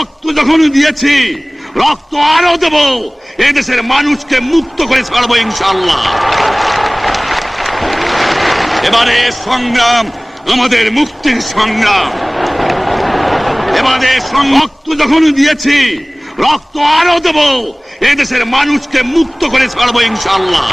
রক্ত যখন দিয়েছি, রক্ত আরও দেব। এদেশের মানুষকে মুক্ত করে ছাড়বো ইনশাল্লাহ এবারে সংগ্রাম, আমাদের মুক্তির সংগ্রাম। এবারে রক্ত যখন দিয়েছি, রক্ত আরও দেব। এদেশের মানুষকে মুক্ত করে ছাড়বো ইনশাল্লাহ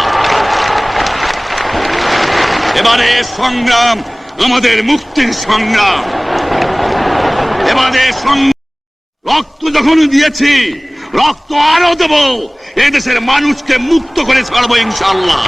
এবারে সংগ্রাম, আমাদের মুক্তির সংগ্রাম। এবারে সং- রক্ত যখন দিয়েছি, রক্ত আরও দেব। এদেশের মানুষকে মুক্ত করে ছাড়বো ইনশাল্লাহ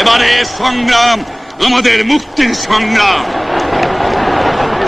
এবারে সংগ্রাম, আমাদের মুক্তির সংগ্রাম।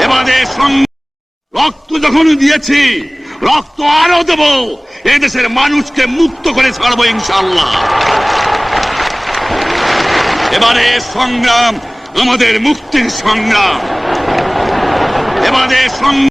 এবারে রক্ত যখন দিয়েছি, রক্ত আরও দেব। এদেশের মানুষকে মুক্ত করে ছাড়বো ইনশাল্লাহ এবারে সংগ্রাম, আমাদের মুক্তির সংগ্রাম। সং-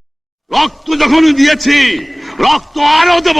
রক্ত যখন দিয়েছি, রক্ত আরও দেব।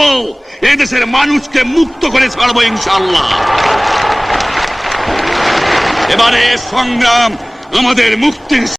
দেশের মানুষকে মুক্ত করে ছাড়বো ইনশাল্লাহ এবারে সংগ্রাম আমাদের মুক্তির